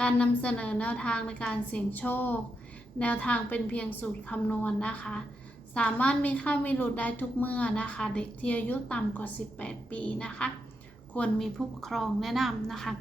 การนำเสนอแนวทางในการเสี่ยงโชค แนวทางเป็นเพียงสูตรคำนวณนะคะ สามารถมีค่ามีหลุดได้ทุกเมื่อนะคะ เด็กที่อายุต่ำกว่า 18 ปีนะคะ ควรมีผู้ปกครองแนะนำนะคะ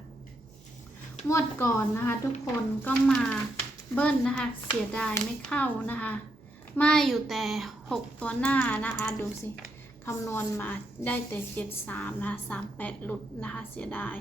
งวดก่อนนะคะ ทุกคนก็มาเบิ้ลนะคะ เสียดายไม่เข้านะคะ มาอยู่แต่ 6 ตัวหน้านะคะ ดูสิคำนวณมาได้แต่ 73 นะคะ 38 หลุดนะคะ เสียดาย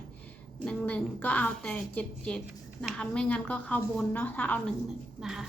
หนึ่งหนึ่งก็เอาแต่เจ็ดเจ็ดนะคะ ไม่งั้นก็เข้าบนเนาะถ้าเอาหนึ่งหนึ่งนะคะ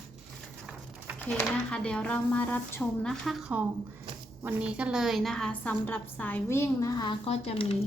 โอเคนะคะเดี๋ยวเรามารับชมนะคะของวันนี้กันเลยนะคะสำหรับสายวิ่งนะคะก็จะมี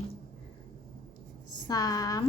สาม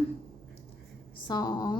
สอง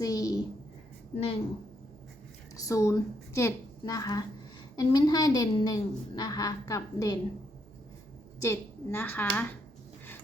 สี่หนึ่งศูนย์เจ็ดนะคะเอ็นมินให้เด่นหนึ่งนะคะกับเด่นเจ็ดนะคะ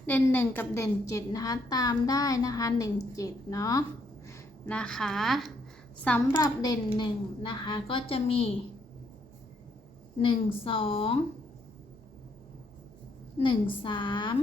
เด่นหนึ่งกับเด่นเจ็ดนะคะ ตามได้นะคะหนึ่งเจ็ดเนาะนะคะสำหรับเด่นหนึ่งนะคะก็จะมีหนึ่งสองหนึ่งสาม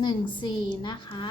หนึ่งสี่นะคะ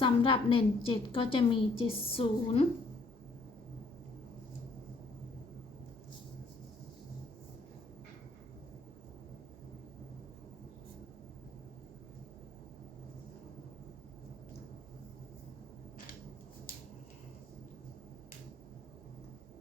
สำหรับเด่นเจ็ดก็จะมีเจ็ดศูนย์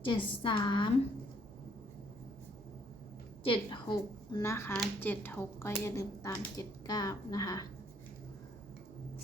เจ็ดสามเจ็ดหกนะคะเจ็ดหกก็อย่าลืมตามเจ็ดเก้านะคะ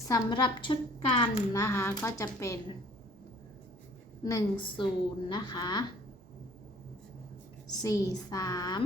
สำหรับชุดกันนะคะก็จะเป็นหนึ่งศูนย์นะคะสี่สาม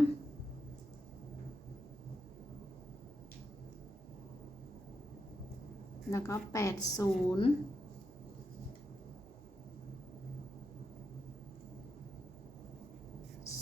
แล้วก็แปดศูนย์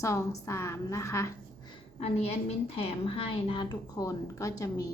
สองสามนะคะ อันนี้แอดมินแถมให้นะคะทุกคนก็จะมี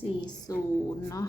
สี่ศูนย์เนาะ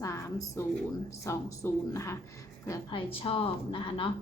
สามศูนย์สองศูนย์นะคะเผื่อใครชอบนะคะเนาะ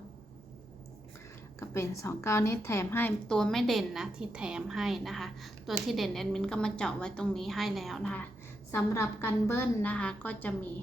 ก็เป็นสองเก้านี้แถมให้ตัวไม่เด่นนะที่แถมให้นะคะ ตัวที่เด่นแอดมินก็มาเจาะไว้ตรงนี้ให้แล้วนะคะสำหรับกันเบิ้ลนะคะก็จะมี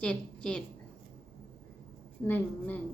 เจ็ดเจ็ดหนึ่งหนึ่ง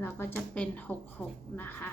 แล้วก็จะเป็น 66 นะคะ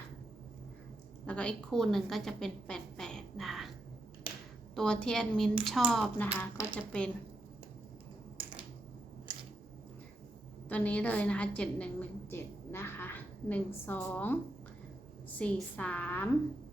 แล้วก็อีกคู่หนึ่งก็จะเป็น 88 นะคะ ตัวที่แอดมินชอบนะคะ ก็จะเป็น ตัวนี้เลยนะคะ7117นะคะ12 43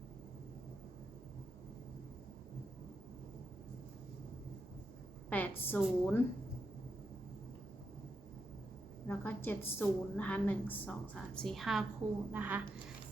80แล้วก็ 70 นะคะ 1 2 3 4 5 คู่นะคะ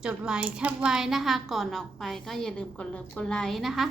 จดไว้แคปไว้นะคะ ก่อนออกไปก็อย่าลืมกดเลิฟกดไลค์นะคะ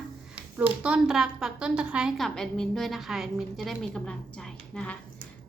ปลูกต้นรักปักต้นตะไคร้ให้กับแอดมินด้วยนะคะแอดมินจะได้มีกำลังใจนะคะ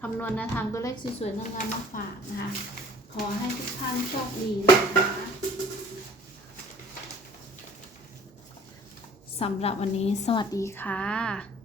คำนวณแนวทางตัวเลขสวยๆงามๆมาฝากนะคะ ขอให้ทุกท่านโชคดีนะคะสำหรับวันนี้สวัสดีค่ะ